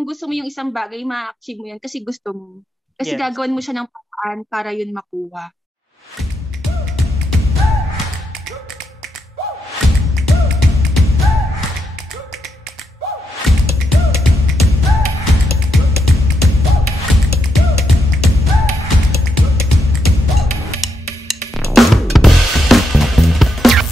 kung gusto mo yung isang bagay, ma-achieve mo yan kasi gusto mo. Kasi yes. gagawin mo siya ng paraan para yun makuha.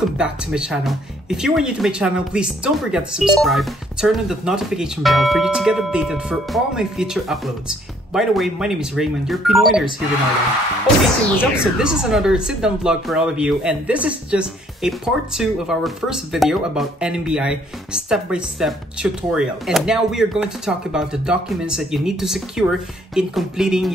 Welcome back to my channel. If you are new to my channel, please don't forget to subscribe, turn on the notification bell for you to get updated for all my future uploads. By the way, my name is Raymond, your Pinoy nurse here in Ireland. Okay, so what's up? So this is another sit-down vlog for all of you, and this is just a part 2 of our first video about NMBI step-by-step -step tutorial. And now we are going to talk about the documents that you need to secure in completing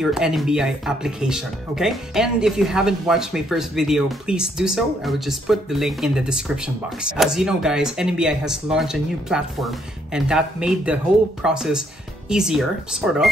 your NMBI application, okay? And if you haven't watched my first video, please do so. I will just put the link in the description box. As you know guys, NMBI has launched a new platform and that made the whole process easier, sort of,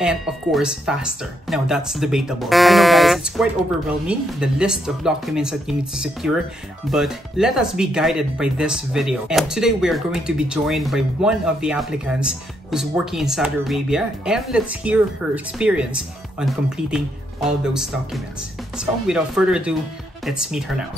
and of course faster. Now that's debatable. I know guys, it's quite overwhelming, the list of documents that you need to secure, but let us be guided by this video. And today we are going to be joined by one of the applicants who's working in Saudi Arabia and let's hear her experience on completing all those documents. So without further ado, let's meet her now.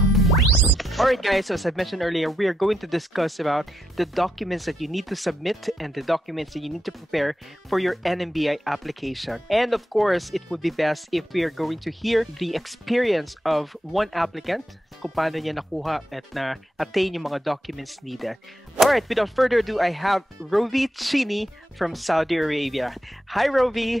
Alright guys, so as I mentioned earlier, we are going to discuss about the documents that you need to submit and the documents that you need to prepare for your NMBI application. And of course, it would be best if we are going to hear the experience of one applicant kung paano niya nakuha at na-attain yung mga documents needed. Alright, without further ado, I have Rovi Chini from Saudi Arabia. Hi Rovi!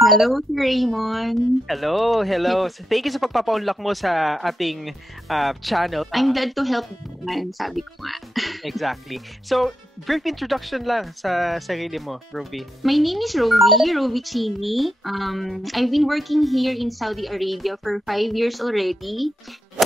Hello, Raymond. Hello, hello. Thank you sa pagpapaunlak mo sa ating uh, channel. I'm glad to help man, sabi ko nga. exactly. So, brief introduction lang sa sarili mo, Rovi. My name is Rovi, Rovi Chini. Um, I've been working here in Saudi Arabia for five years already.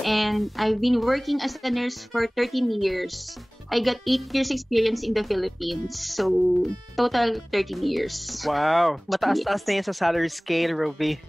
And I've been working as a nurse for 13 years. I got 8 years experience in the Philippines. So, total 13 years. Wow. Mataas-taas yes. na yan sa salary scale, Ruby.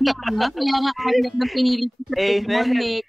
yeah, nga. Kaya nga ako na pinili ko sa eh, na,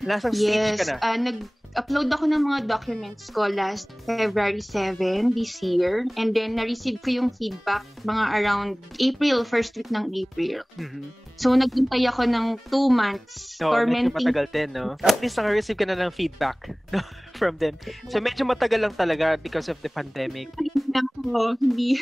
nasang stage yes, ka na? Uh, nag, upload ako ng mga documents ko last February 7 this year. And then, na-receive ko yung feedback mga around April, first week ng April. Mm-hmm. So, naghintay ako ng two months no, tormenting. Medyo matagal din, no? At least naka-receive ka na ng feedback no? from them. So, medyo matagal lang talaga because of the pandemic. Ako, hindi,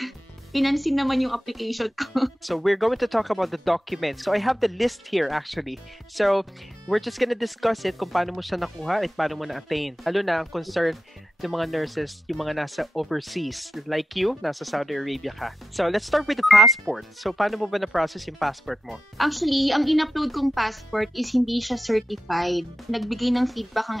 pinansin naman yung application ko. So we're going to talk about the documents. So I have the list here actually. So we're just gonna discuss it kung paano mo siya nakuha at paano mo na-attain. Lalo na ang concern ng mga nurses, yung mga nasa overseas. Like you, nasa Saudi Arabia ka. So let's start with the passport. So paano mo ba na-process yung passport mo? Actually, ang in-upload kong passport is hindi siya certified. Nagbigay ng feedback ang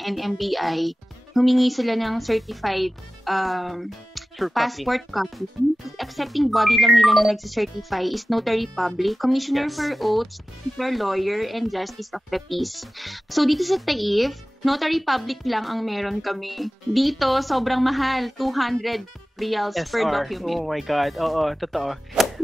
NMBI. Humingi sila ng certified um, Sure passport copy. Accepting body lang nila na nagsicertify is Notary Public, Commissioner yes. for Oaths, for Lawyer, and Justice of the Peace. So dito sa TAIF, Notary Public lang ang meron kami. Dito, sobrang mahal, 200 reals SR. per document. Oh my God. Oo, totoo.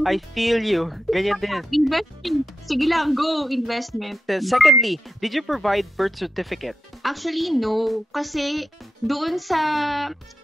I feel you. Ganyan din. Investment. Sige lang, go. Investment. Secondly, did you provide birth certificate? Actually, no. Kasi doon sa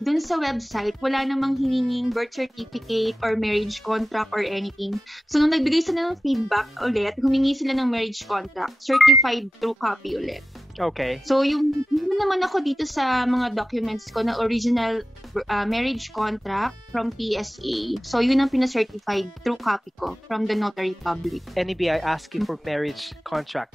doon sa website, wala namang hininging birth certificate or marriage contract or anything. So, nung nagbigay sila ng feedback ulit, humingi sila ng marriage contract, certified through copy ulit. Okay. So, yung, yung naman ako dito sa mga documents ko na original uh, marriage contract from PSA. So, yun ang pina-certify through copy ko from the notary public. NEBI asking for marriage contract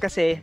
kasi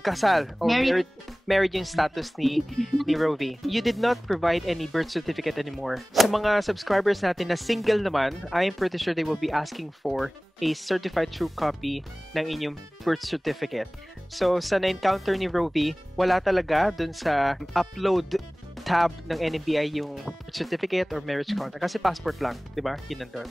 kasal o married, married yung status ni ni Rovi. You did not provide any birth certificate anymore. Sa mga subscribers natin na single naman, I am pretty sure they will be asking for a certified true copy ng inyong birth certificate. So sa na-encounter ni Rovi, wala talaga dun sa upload tab ng NBI yung certificate or marriage contract kasi passport lang, 'di ba? Yun nandun.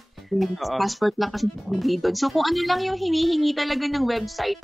Yes, passport lang kasi hindi doon. So kung ano lang yung hinihingi talaga ng website,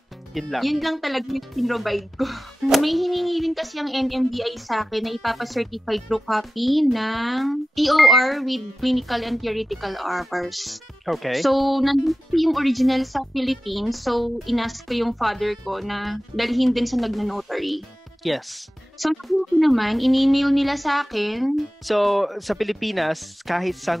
yun lang. Yun lang talaga yung pinrovide ko. May hiningi din kasi ang NMBI sa akin na ipapa-certify true copy ng TOR with clinical and theoretical hours. Okay. So, nandun yung original sa Philippines. So, inas ko yung father ko na dalhin din sa nagna-notary. Yes. So, ko naman, in-email nila sa akin. So, sa Pilipinas, kahit sa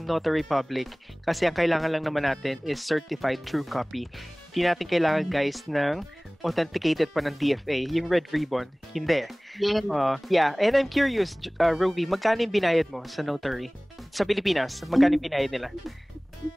notary public, kasi ang kailangan lang naman natin is certified true copy. Hindi natin kailangan, guys, ng authenticated pa ng DFA, yung red ribbon. Hindi. Yes. Uh, yeah, and I'm curious, uh, Ruby, magkano yung binayad mo sa notary? Sa Pilipinas, magkano yung binayad nila?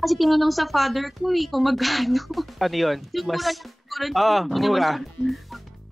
Kasi tinanong sa father ko eh, kung magkano. Ano yun? Mas, siguro. Ah, hindi naman mura.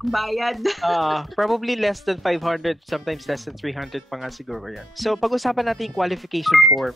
Bayad. uh, probably less than 500, sometimes less than 300 pa nga siguro yan. So, pag-usapan natin yung qualification form.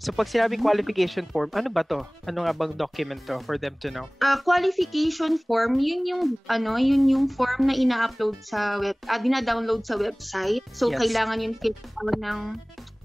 So, pag sinabing qualification form, ano ba to? Ano nga bang document to for them to know? Ah, qualification form, yun yung ano, yun yung form na ina-upload sa web, ah, dina-download sa website. So Yes. kailangan yun fill up ng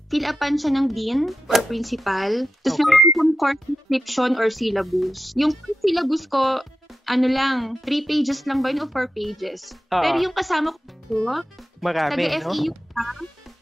fill upan siya ng dean or principal. Tapos Okay. meron course description or syllabus. Yung syllabus ko, ano lang, three pages lang ba yun o four pages? Ah, Pero yung kasama ko, marami, no? taga-FEU pa,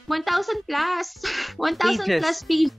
1,000 plus. 1,000 Pages. plus page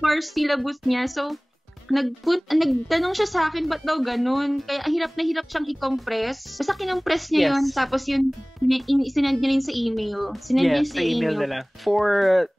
course syllabus niya. So, nagput, nagtanong siya sa akin, ba't daw ganun? Kaya hirap na hirap siyang i-compress. Basta kinompress niya Yes. yun, tapos yun, in- in- sinend niya rin sa email. Sinend niya Yes, sa sa email email. nila. For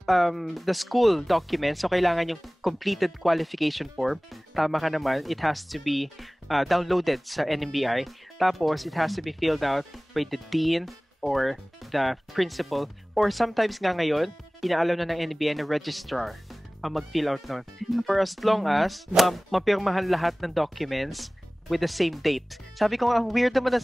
um, the school document, so kailangan yung completed qualification form. Tama ka naman, it has to be uh, downloaded sa NMBI. Tapos, it has to be filled out by the dean or the principal. Or sometimes nga ngayon, inaalam na ng NMBI na registrar ang mag-fill out nun. For as long as ma- mapirmahan lahat ng documents with the same date. Sabi ko, ang weird naman ng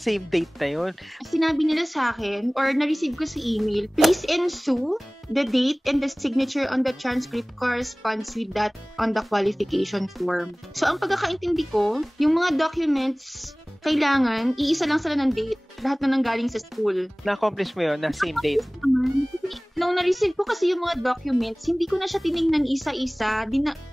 same date na yun. Sinabi nila sa akin, or na-receive ko sa email, please ensue the date and the signature on the transcript corresponds with that on the qualification form. So, ang pagkakaintindi ko, yung mga documents, kailangan, iisa lang sila ng date. Lahat na nanggaling sa school. Na-accomplish mo yun na same date. naman. Nung na-receive ko kasi yung mga documents, hindi ko na siya tiningnan isa-isa. Dina-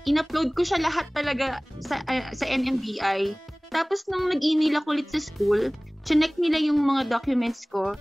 in-upload ko siya lahat talaga sa, ah, sa NMBI. Tapos nung nag-email ako ulit sa school, chinek nila yung mga documents ko.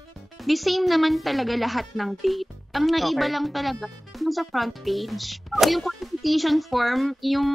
The same naman talaga lahat ng date. Ang naiba Okay. lang talaga yung sa front page. Yung qualification form, yung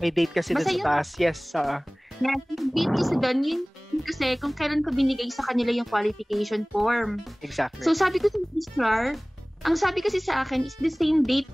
May date kasi dun sa taas. Yes. ah. yes, yung date kasi doon, yun kasi kung kailan ko binigay sa kanila yung qualification form. exactly. So sabi ko sa registrar, ang sabi kasi sa akin is the same date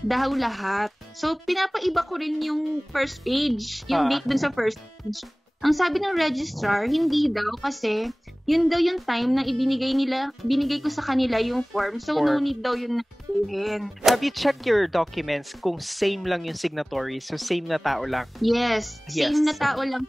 daw lahat. So pinapaiba ko rin yung first page, yung Ah. date dun sa first page. Ang sabi ng registrar, hindi daw kasi yun daw yung time na ibinigay nila, binigay ko sa kanila yung form. So no Form. need daw yun na gawin. Have you checked your documents kung same lang yung signatory? So, same na tao lang. Yes, Yes. same na tao lang.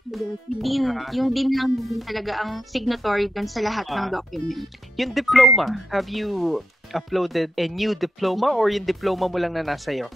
Si Dean, Ah. yung Dean lang din talaga ang signatory dun sa lahat ng Ah. document. Yung diploma, have you uploaded a new diploma or yung diploma mo lang na nasa iyo?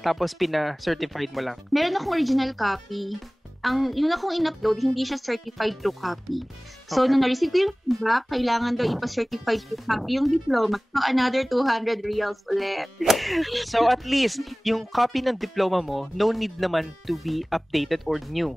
Tapos pina-certified mo lang. meron akong original copy. Ang yun akong in-upload, hindi siya certified true copy. So, Okay. nung na-receive ko yung feedback, kailangan daw ipa-certified true copy yung diploma. So, another 200 reals ulit. So at least, yung copy ng diploma mo, no need naman to be updated or new.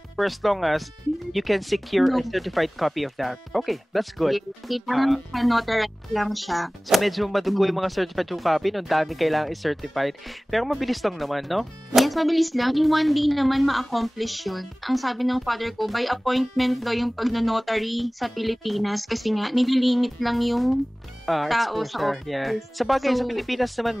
For as long as you can secure a No. certified copy of that. Okay, that's good. Kailangan uh, notarize lang siya. So medyo madugo Mm. yung mga certified copy, no dami kailangan i-certified. Pero mabilis lang naman, no? Yes, mabilis lang. In one day naman ma-accomplish yun. Ang sabi ng father ko, by appointment daw yung pag-notary sa Pilipinas kasi nga, nililimit lang yung Ah, Tao sa exposure, yeah. office. Sa bagay, sa So- Pilipinas naman,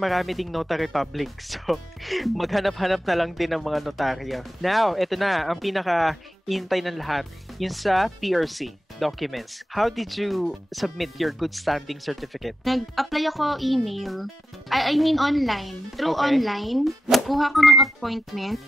marami ding notary public. So, maghanap-hanap na lang din ng mga notaryo. Now, eto na, ang pinaka-intay ng lahat, yung sa PRC documents. How did you submit your good standing certificate? nag-apply ako email. I, I mean online. Through Okay. online, nagkuha ko ng appointment.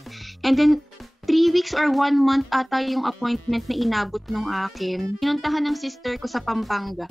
And then, three weeks or one month ata yung appointment na inabot nung akin. Pinuntahan ng sister ko sa Pampanga.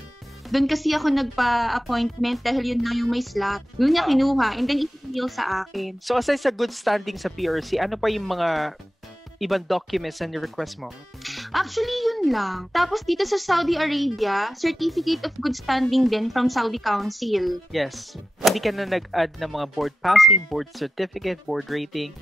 Doon kasi ako nagpa-appointment dahil yun lang yung may slot. Yun niya Ah. kinuha. And then, email sa akin. So, aside sa good standing sa PRC, ano pa yung mga ibang documents na ni-request mo? Actually, yun lang. Tapos dito sa Saudi Arabia, Certificate of Good Standing din from Saudi Council. Yes. Hindi ka na nag-add ng mga board passing, board certificate, board rating.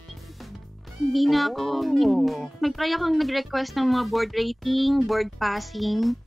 Hindi na ako, Oh. nag-try akong nag-request ng mga board rating, board passing.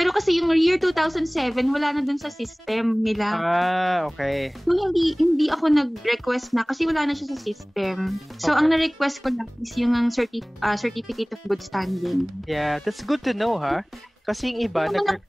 Pero kasi yung year 2007, wala na dun sa system nila. Ah, okay. So, hindi hindi ako nag-request na kasi wala na siya sa system. So, Okay. ang na-request ko lang is yung ang certi- ah, Certificate of Good Standing. Yeah, that's good to know, ha? Kasi yung iba, Ano nag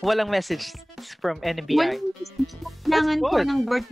Walang message from NBI? Walang Kailangan ko ng board,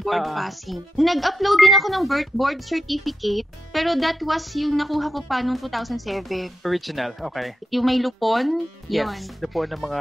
board Ah. passing. Nag-upload din ako ng board, board certificate, pero that was yung nakuha ko pa noong 2007. Original, okay. Yung may lupon, yun. Yes, ito po ng mga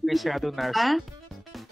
registrado nurse. Ah?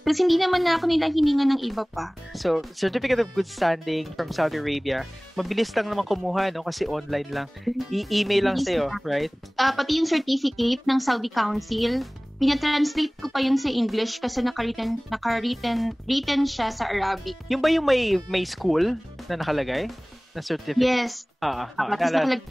Tapos hindi naman na ako nila hininga ng iba pa. So, Certificate of Good Standing from Saudi Arabia, mabilis lang naman kumuha, no? Kasi online lang. I-email lang sa'yo, right? Ah, pati yung certificate ng Saudi Council, pinatranslate ko pa yun sa English kasi naka-written, naka-written written siya sa Arabic. Yung ba yung may may school na nakalagay? Na certificate? Yes. Ah, ah, ah, nakalagay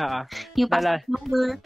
ah, ah. yung Nala-.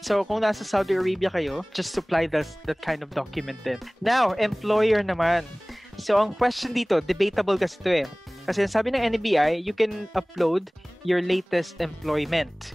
So, kung nasa Saudi Arabia kayo, just supply that, that kind of document din. Now, employer naman. So, ang question dito, debatable kasi ito eh. Kasi sabi ng NBI, you can upload your latest employment.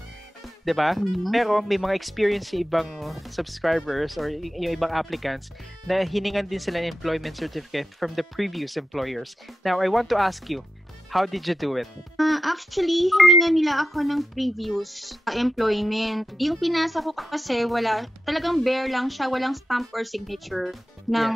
'Di ba? Mhm. Pero may mga experience yung ibang subscribers or yung ibang applicants na hiningan din sila ng employment certificate from the previous employers. Now, I want to ask you, how did you do it? Ah, actually, hininga nila ako ng previous ah, employment. Yung pinasa ko kasi wala, talagang bare lang siya, walang stamp or signature ng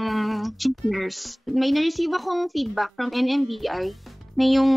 chief nurse. May na-receive akong feedback from NMBI na yung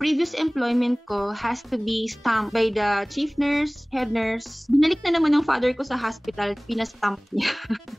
previous employment ko has to be stamped by the chief nurse, head nurse. Binalik na naman ng father ko sa hospital, pinastamp niya.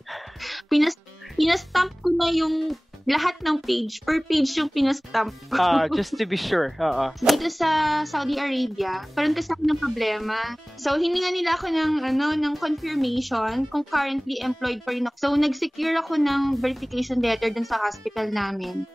Pinas pinastamp ko na yung lahat ng page, per page yung pinastamp ko. Ah, just to be sure. Oo. dito sa Saudi Arabia, parang kasi ako ng problema. So, hininga nila ako ng, ano, ng confirmation kung currently employed pa rin ako. So, nag-secure ako ng verification letter dun sa hospital namin.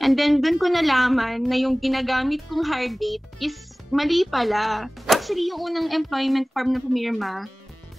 And then, dun ko nalaman na yung ginagamit kong hire date is mali pala. Actually, yung unang employment form na pumirma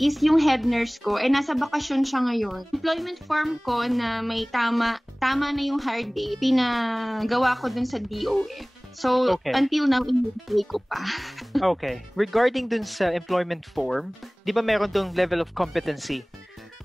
is yung head nurse ko. Eh, nasa bakasyon siya ngayon. Employment form ko na may tama, tama na yung hire date, pinagawa ko dun sa DOF. So, Okay. until now, in-apply ko pa. Okay. Regarding dun sa employment form, di ba meron dong level of competency?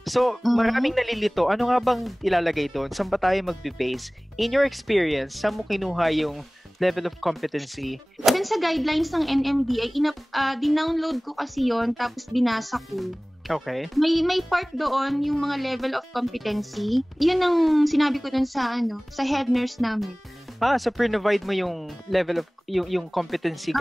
So, maraming nalilito. Ano nga bang ilalagay doon? Saan ba tayo magbe-base? In your experience, saan mo kinuha yung level of competency? Dun sa guidelines ng NMDA, ina, ah, dinownload ko kasi yon tapos binasa ko. Okay. May may part doon yung mga level of competency. Yun ang sinabi ko dun sa ano, sa head nurse namin. Ah, so provide mo yung level of yung yung competency Oo.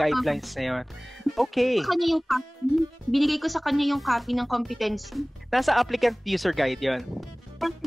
guidelines na yun. Okay. Sa kanya yung copy, binigay ko sa kanya yung copy ng competency. Nasa applicant user guide 'yon.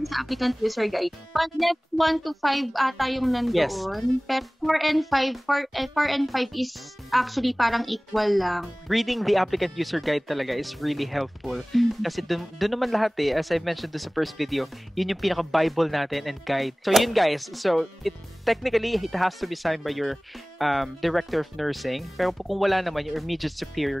Sa applicant user guide. Pag left 1 to 5 ata yung nandoon. Pero 4 and 5, 4, eh, 4 and 5 is actually parang equal lang. Reading the applicant user guide talaga is really helpful Mhm. kasi dun, dun naman lahat eh as I mentioned sa first video, yun yung pinaka bible natin and guide. So yun guys, so it technically it has to be signed by your um, director of nursing. Pero po kung wala naman, your immediate superior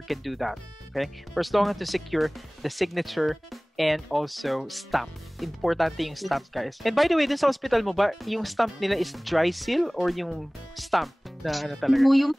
can do that. Okay? For as long as to secure the signature and also stamp. Importante yung stamp, guys. And by the way, dun sa hospital mo ba, yung stamp nila is dry seal or yung stamp na ano talaga? Mo yung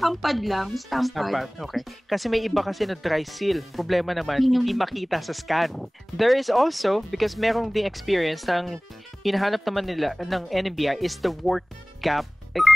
stampad lang, stampad. Stampad. Okay. Kasi may iba kasi na dry seal. Problema naman, yung- hindi makita sa scan. There is also, because merong ding experience, ang hinahanap naman nila ng NMBI is the work gap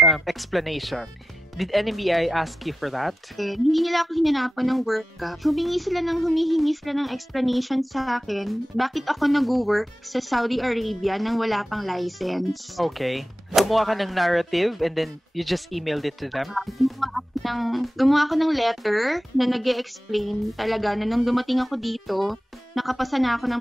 um, explanation. Did NMBI ask you for that? Eh, hindi nila ako hinanapan ng work gap. Humingi sila ng humihingi sila ng explanation sa akin bakit ako nag-work sa Saudi Arabia nang wala pang license. Okay. Gumawa ka ng narrative and then you just emailed it to them? gumawa ako ng, gumawa ako ng letter na nag explain talaga na nung dumating ako dito, nakapasa na ako ng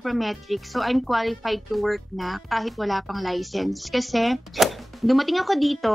Prometric. So, I'm qualified to work na kahit wala pang license. Kasi, dumating ako dito,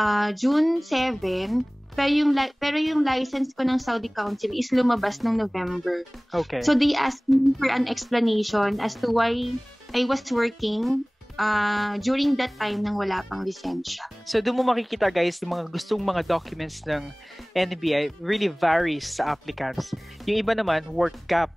ah, June 7, pero yung, li- pero yung license ko ng Saudi Council is lumabas ng November. Okay. So, they asked me for an explanation as to why I was working ah, during that time nang wala pang lisensya. So doon mo makikita guys, yung mga gustong mga documents ng NBI really varies sa applicants. Yung iba naman, work gap,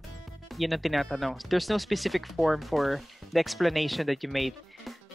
yun ang tinatanong. There's no specific form for the explanation that you made.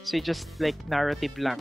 So you just like narrative lang.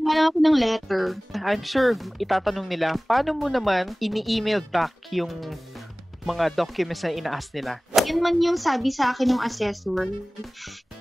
Wala ako ng letter. I'm sure itatanong nila, paano mo naman ini-email back yung mga documents na ina-ask nila? Yun man yung sabi sa akin ng assessor.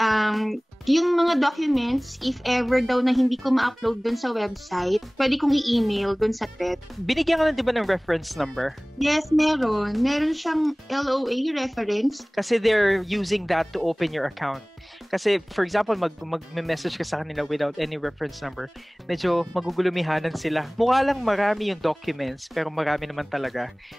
Um, Yung mga documents, if ever daw na hindi ko ma-upload dun sa website, pwede kong i-email dun sa thread. Binigyan ka na di ba ng reference number? Yes, meron. Meron siyang LOA reference. Kasi they're using that to open your account. Kasi, for example, mag, mag-message ka sa kanila without any reference number, medyo magugulumihanan sila. Mukha lang marami yung documents, pero marami naman talaga.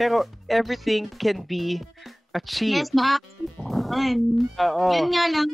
Pero everything can be achieved. Yes, naman. Oo. Yan nga lang,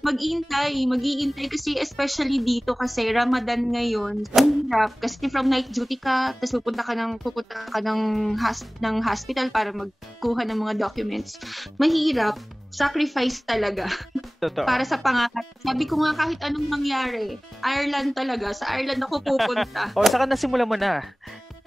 mag-iintay, mag-iintay kasi especially dito kasi Ramadan ngayon. Hirap kasi from night duty ka, tapos pupunta ka ng pupunta ka ng has, ng hospital para magkuha ng mga documents. Mahirap, sacrifice talaga Totoo. para sa pangarap. Sabi ko nga kahit anong mangyari, Ireland talaga, sa Ireland ako pupunta. O, saka nasimula mo na.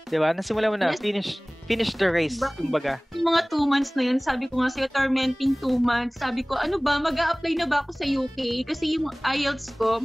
'Di ba? Nasimula mo na. Yes. Finish finish the race, Ba- kumbaga. Yung mga two months na yun, sabi ko nga sa'yo, tormenting two months. Sabi ko, ano ba, mag apply na ba ako sa UK? Kasi yung IELTS ko,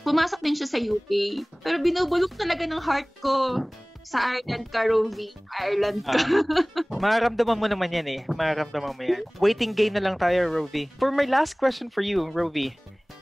pumasok din siya sa UK. Pero binubulok talaga ng heart ko sa Ireland ka, Rovi. Ireland ka. Ah. Mararamdaman mo naman yan eh. Mararamdaman mo yan. Waiting game na lang tayo, Rovi. For my last question for you, Rovi,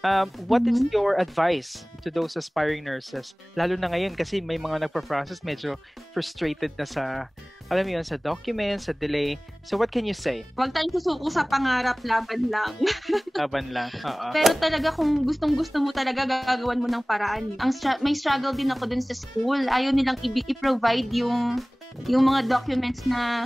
um, what is Mhm. your advice to those aspiring nurses? Lalo na ngayon kasi may mga nagpa-process medyo frustrated na sa, alam mo yun, sa documents, sa delay. So what can you say? Huwag tayong susuko sa pangarap, laban lang. Laban lang. Oo. Pero talaga kung gustong gusto mo talaga, gagawan mo ng paraan. Ang stra- may struggle din ako dun sa school. Ayaw nilang i- i-provide yung yung mga documents na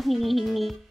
hinihingi.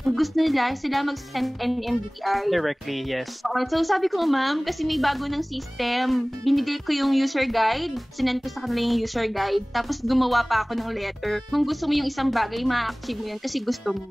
Kung gusto nila, sila mag-send NMDI. Directly, yes. Okay, so sabi ko, ma'am, kasi may bago ng system. Binigay ko yung user guide, sinend ko sa kanila yung user guide, tapos gumawa pa ako ng letter. Kung gusto mo yung isang bagay, ma-achieve mo yan kasi gusto mo.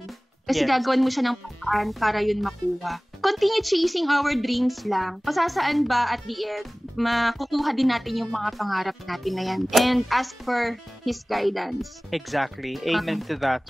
Kasi Yes. gagawin mo siya ng paraan para yun makuha. Continue chasing our dreams lang. Pasasaan ba at the end, makukuha din natin yung mga pangarap natin na yan. And ask for His guidance. Exactly. Amen to that.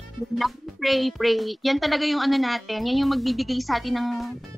Pray, pray. Yan talaga yung ano natin. Yan yung magbibigay sa atin ng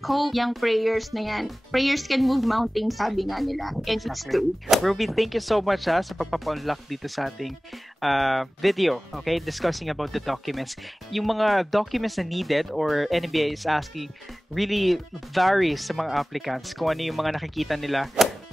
hope. Yung prayers na yan. Prayers can move mountains, sabi nga nila. And it's true. Ruby, thank you so much ha, sa pagpapa-unlock dito sa ating uh, video, okay, discussing about the documents. Yung mga documents na needed or NBA is asking really varies sa mga applicants kung ano yung mga nakikita nila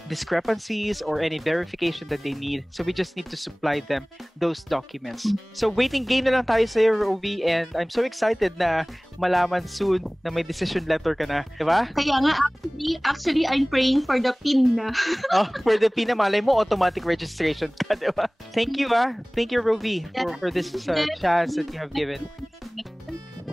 discrepancies or any verification that they need. So we just need to supply them those documents. So waiting game na lang tayo sa Ruby and I'm so excited na malaman soon na may decision letter ka na, di ba? Kaya nga, actually, actually, I'm praying for the pin na. oh, for the pinamalay mo, automatic registration ka, di ba? Thank you, ah. Thank you, Ruby, for, for this uh, chance that you have given.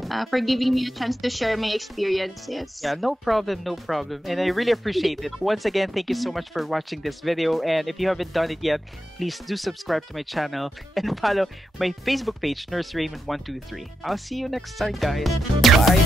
Uh, for giving me a chance to share my experiences. Yeah, no problem, no problem. And I really appreciate it. Once again, thank you so much for watching this video. And if you haven't done it yet, please do subscribe to my channel and follow my Facebook page, Nurse Raymond123. I'll see you next time, guys. Bye.